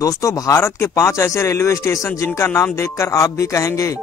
दोस्तों भारत के पाँच ऐसे रेलवे स्टेशन जिनका नाम देखकर आप भी कहेंगे।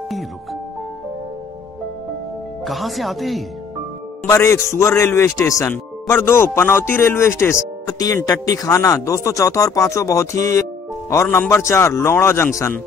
कहाँ से आते हैं? नंबर एक सुअर रेलवे स्टेशन। नंबर दो पनौती रेलवे स्टेशन। नंबर तीन टट्टी खाना दोस्तों चौथा और पांचवा बहुत ही और नंबर चार लौड़ा जंक्शन।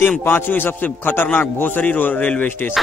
तीन पांचवी सबसे खतरनाक भोसरी रेलवे स्टेशन।